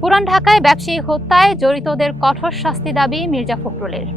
পুরান ঢাকায় ব্যবসায়ী হত্যায় জড়িতদের কঠোর শাস্তি দাবি মির্জা ফখরুলের।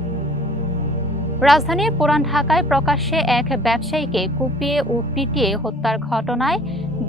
রাজধানীর পুরান ঢাকায় প্রকাশ্যে এক ব্যবসায়ীকে কুপিয়ে ও পিটিয়ে হত্যার ঘটনায়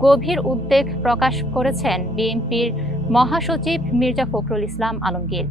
গভীর উদ্বেগ প্রকাশ করেছেন বিএনপির মহাসচিব মির্জা ফখরুল ইসলাম আলমগীর।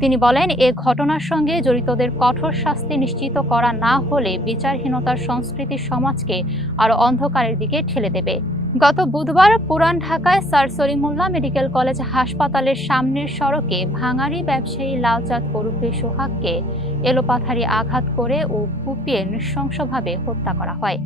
তিনি বলেন, এ ঘটনার সঙ্গে জড়িতদের কঠোর শাস্তি নিশ্চিত করা না হলে বিচারহীনতার সংস্কৃতি সমাজকে আরও অন্ধকারের দিকে ঠেলে দেবে। গত বুধবার পুরান ঢাকায় স্যার সলিমুল্লাহ মেডিকেল কলেজ হাসপাতালের সামনের সড়কে ভাঙারি ব্যবসায়ী লালচাঁদ ওরফে সোহাগকে এলোপাথারি আঘাত করে ও কুপিয়ে নৃশংসভাবে হত্যা করা হয়।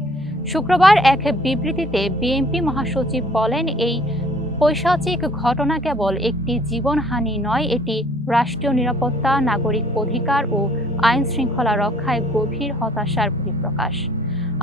শুক্রবার এক বিবৃতিতে বিএনপি মহাসচিব বলেন, এই পৈশাচিক ঘটনা কেবল একটি জীবনহানি নয়, এটি রাষ্ট্রীয় নিরাপত্তা, নাগরিক অধিকার ও আইন শৃঙ্খলা রক্ষায় গভীর হতাশার বহিঃপ্রকাশ।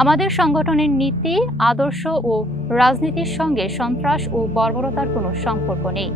আমাদের সংগঠনের নীতি, আদর্শ ও রাজনীতির সঙ্গে সন্ত্রাস ও বর্বরতার কোনো সম্পর্ক নেই।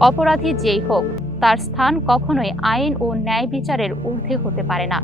অপরাধী যেই হোক, তার স্থান কখনোই আইন ও ন্যায় বিচারের ঊর্ধ্বে হতে পারে না।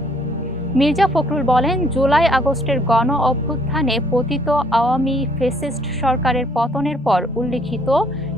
মির্জা ফখরুল বলেন, জুলাই আগস্টের গণ অভ্যুত্থানে পতিত আওয়ামী ফেসিস্ট সরকারের পতনের পর উল্লিখিত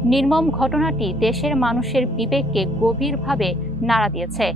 নির্মম ঘটনাটি দেশের মানুষের বিবেককে গভীরভাবে নাড়া দিয়েছে।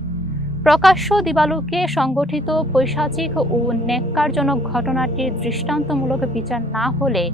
প্রকাশ্য দিবালোকে সংগঠিত পৈশাচিক ও ন্যাক্কারজনক ঘটনাটির দৃষ্টান্তমূলক বিচার না হলে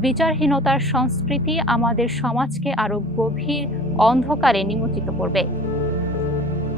বিচারহীনতার সংস্কৃতি আমাদের সমাজকে আরও গভীর অন্ধকারে নিমজ্জিত করবে।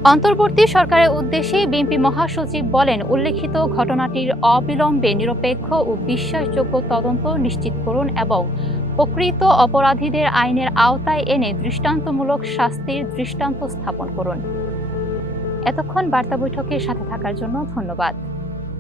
অন্তর্বর্তী সরকারের উদ্দেশ্যে বিএনপি মহাসচিব বলেন, উল্লেখিত ঘটনাটির অবিলম্বে নিরপেক্ষ ও বিশ্বাসযোগ্য তদন্ত নিশ্চিত করুন এবং প্রকৃত অপরাধীদের আইনের আওতায় এনে দৃষ্টান্তমূলক শাস্তির দৃষ্টান্ত স্থাপন করুন। এতক্ষণ বার্তা বৈঠকের সাথে থাকার জন্য ধন্যবাদ।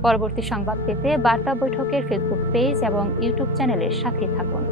পরবর্তী সংবাদ পেতে বার্তা বৈঠকের ফেসবুক পেজ এবং ইউটিউব চ্যানেলের সাথে থাকুন।